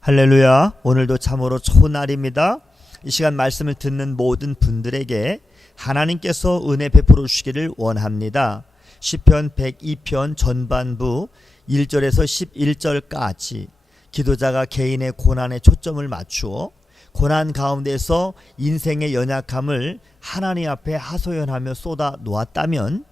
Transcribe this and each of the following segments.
할렐루야. 오늘도 참으로 좋은 날입니다. 이 시간 말씀을 듣는 모든 분들에게 하나님께서 은혜 베풀어 주시기를 원합니다. 시편 102편 전반부 1절에서 11절까지 기도자가 개인의 고난에 초점을 맞추어 고난 가운데서 인생의 연약함을 하나님 앞에 하소연하며 쏟아 놓았다면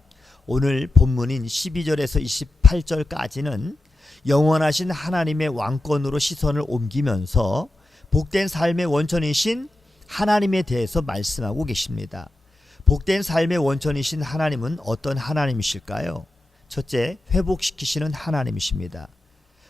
오늘 본문인 12절에서 28절까지는 영원하신 하나님의 왕권으로 시선을 옮기면서 복된 삶의 원천이신 하나님에 대해서 말씀하고 계십니다. 복된 삶의 원천이신 하나님은 어떤 하나님이실까요? 첫째, 회복시키시는 하나님이십니다.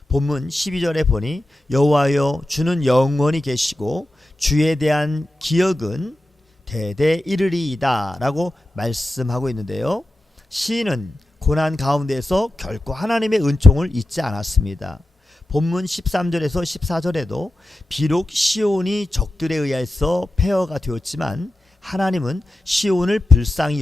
본문 12절에 보니 여호와여 주는 영원히 계시고 주에 대한 기억은 대대 이르리이다라고 말씀하고 있는데요. 시인은 고난 가운데서 결코 하나님의 은총을 잊지 않았습니다. 본문 13절에서 14절에도 비록 시온이 적들에 의해서 폐허가 되었지만 하나님은 시온을 불쌍히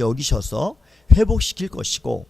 여기셔서 회복시킬 것이고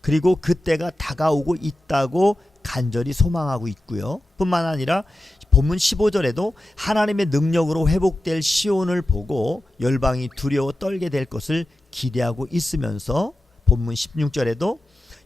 그리고 그때가 다가오고 있다고 간절히 소망하고 있고요. 뿐만 아니라 본문 15절에도 하나님의 능력으로 회복될 시온을 보고 열방이 두려워 떨게 될 것을 기대하고 있으면서 본문 16절에도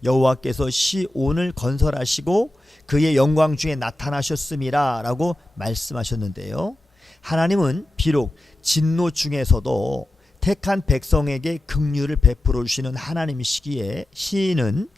여호와께서 시온을 건설하시고 그의 영광 중에 나타나셨음이라라고 말씀하셨는데요. 하나님은 비록 진노 중에서도 택한 백성에게 긍휼을 베풀어 주시는 하나님이시기에 시인은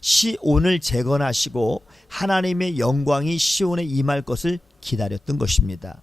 시온을 재건하시고 하나님의 영광이 시온에 임할 것을 기다렸던 것입니다.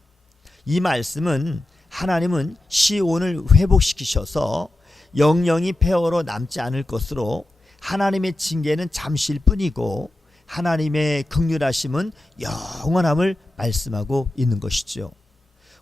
이 말씀은 하나님은 시온을 회복시키셔서 영영이 폐허로 남지 않을 것으로 하나님의 징계는 잠시일 뿐이고 하나님의 극률하심은 영원함을 말씀하고 있는 것이죠.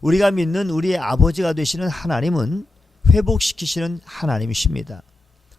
우리가 믿는 우리의 아버지가 되시는 하나님은 회복시키시는 하나님이십니다.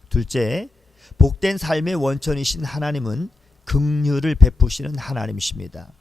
둘째, 복된 삶의 원천이신 하나님은 극률을 베푸시는 하나님이십니다.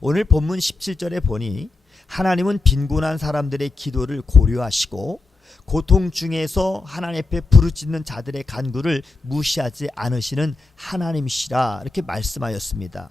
오늘 본문 17절에 보니 하나님은 빈곤한 사람들의 기도를 고려하시고 고통 중에서 하나님 앞에 부르짖는 자들의 간구를 무시하지 않으시는 하나님이시라 이렇게 말씀하였습니다.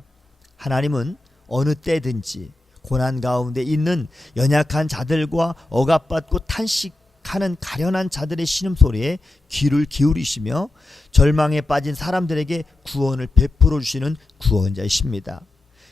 하나님은 어느 때든지 고난 가운데 있는 연약한 자들과 억압받고 탄식하는 가련한 자들의 신음소리에 귀를 기울이시며 절망에 빠진 사람들에게 구원을 베풀어 주시는 구원자이십니다.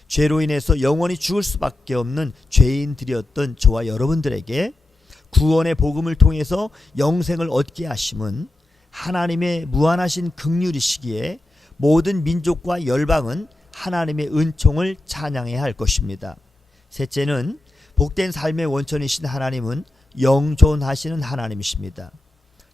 죄로 인해서 영원히 죽을 수밖에 없는 죄인들이었던 저와 여러분들에게 구원의 복음을 통해서 영생을 얻게 하심은 하나님의 무한하신 극률이시기에 모든 민족과 열방은 하나님의 은총을 찬양해야 할 것입니다. 셋째는 복된 삶의 원천이신 하나님은 영존하시는 하나님이십니다.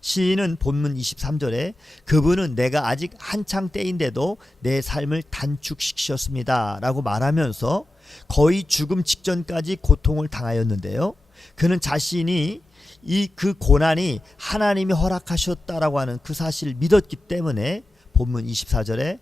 시인은 본문 23절에 그분은 내가 아직 한창 때인데도 내 삶을 단축시키셨습니다. 라고 말하면서 거의 죽음 직전까지 고통을 당하였는데요. 그는 자신이 이 그 고난이 하나님이 허락하셨다라고 하는 그 사실을 믿었기 때문에 본문 24절에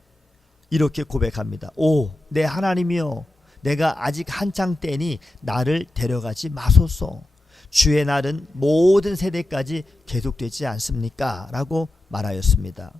이렇게 고백합니다. 오, 내 하나님이여, 내가 아직 한창 때니 나를 데려가지 마소서. 주의 날은 모든 세대까지 계속되지 않습니까? 라고 말하였습니다.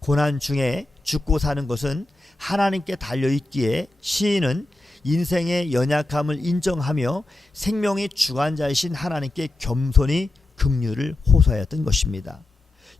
고난 중에 죽고 사는 것은 하나님께 달려있기에 시인은 인생의 연약함을 인정하며 생명의 주관자이신 하나님께 겸손히 긍휼을 호소하였던 것입니다.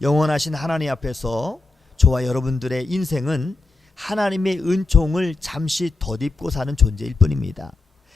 영원하신 하나님 앞에서 저와 여러분들의 인생은 하나님의 은총을 잠시 덧입고 사는 존재일 뿐입니다.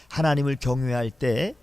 하나님을 경외할 때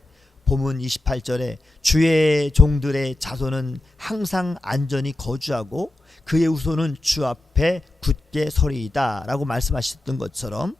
본문 28절에 주의 종들의 자손은 항상 안전히 거주하고 그의 후손은 주 앞에 굳게 서리이다라고 말씀하셨던 것처럼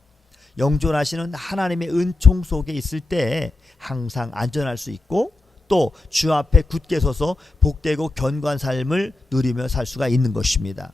영존하시는 하나님의 은총 속에 있을 때 항상 안전할 수 있고 또 주 앞에 굳게 서서 복되고 견고한 삶을 누리며 살 수가 있는 것입니다.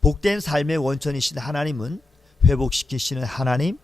복된 삶의 원천이신 하나님은 회복시키시는 하나님,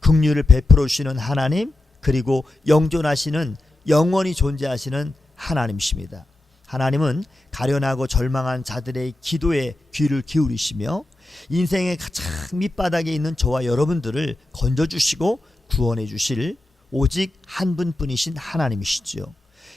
긍휼을 베풀어 주시는 하나님, 그리고 영존하시는 영원히 존재하시는 하나님이십니다. 하나님은 가련하고 절망한 자들의 기도에 귀를 기울이시며 인생의 가장 밑바닥에 있는 저와 여러분들을 건져주시고 구원해 주실 오직 한 분뿐이신 하나님이시지요.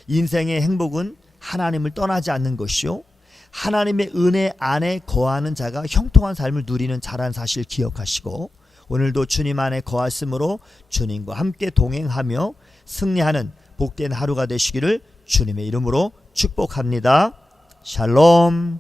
인생의 행복은 하나님을 떠나지 않는 것이요. 하나님의 은혜 안에 거하는 자가 형통한 삶을 누리는 자란 사실 기억하시고 오늘도 주님 안에 거하심으로 주님과 함께 동행하며 승리하는 복된 하루가 되시기를 주님의 이름으로 축복합니다. 샬롬.